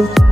you